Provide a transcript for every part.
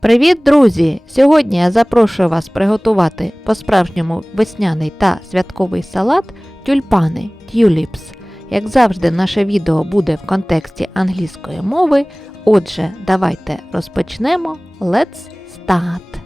Привіт, друзі! Сьогодні я запрошую вас приготувати по-справжньому весняний та святковий салат тюльпани tulips. Як завжди, наше відео буде в контексті англійської мови. Отже, давайте розпочнемо. Let's start!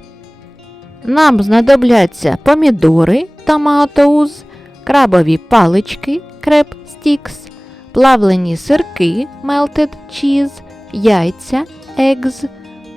Нам знадобляться помідори tomatoes, крабові палички crab sticks, плавлені сирки melted cheese, яйця eggs,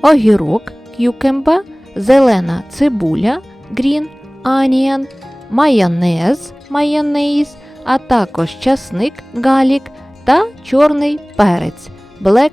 огірок cucumber, зелена цибуля green onion, майонез майонез, а також часник галік та чорний перець black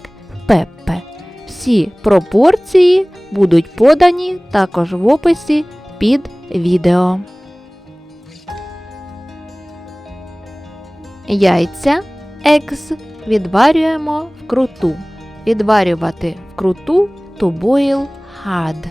pepper. Всі пропорції будуть подані також в описі під відео. Яйця eggs відварюємо вкруту. Відварювати вкруту to boil hard.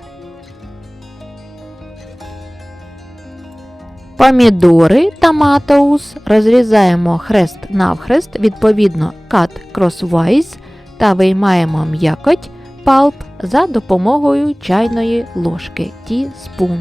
Помідори tomatoes розрізаємо хрест навхрест, відповідно cut crosswise та виймаємо м'якоть pulp за допомогою чайної ложки teaspoon.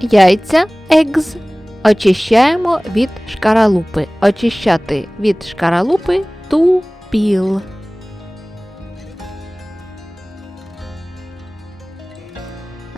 Яйця eggs очищаємо від шкаралупи. Очищати від шкаралупи to peel.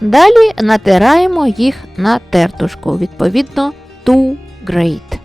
Далі натираємо їх на тертушку, відповідно to grate.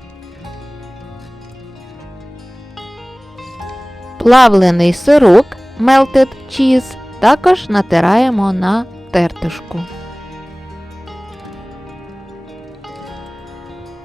Плавлений сирок melted cheese також натираємо на тертушку.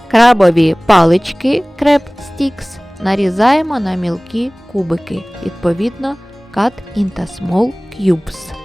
Крабові палички crab sticks нарізаємо на мілкі кубики, відповідно cut into small cubes.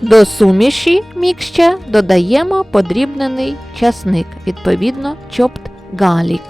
До суміші мікща додаємо подрібнений часник, відповідно chopped garlic.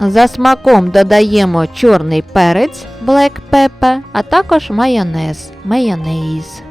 За смаком додаємо чорний перець black pepper, а також майонез майонез.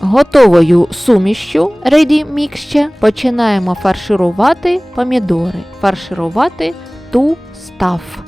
Готовою сумішчю ready mixture починаємо фарширувати помідори. Фарширувати to stuff.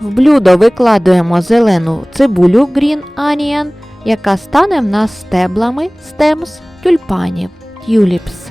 В блюдо викладуємо зелену цибулю green onion, яка стане в нас стеблами stems тюльпанів tulips.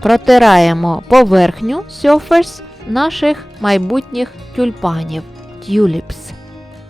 Протираємо поверхню surface наших майбутніх тюльпанів tulips.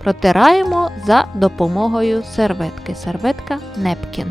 Протираємо за допомогою серветки. Серветка Nepkin.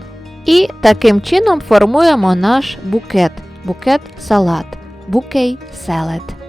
І таким чином формуємо наш букет. Букет салат. Bouquet salad.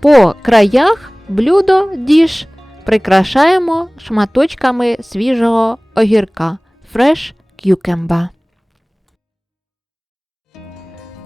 По краях блюдо діш прикрашаємо шматочками свіжого огірка Fresh Cucumber.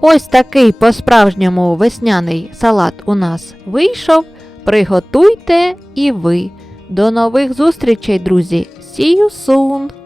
Ось такий по-справжньому весняний салат у нас вийшов. Приготуйте і ви. До нових зустрічей, друзі! See you soon!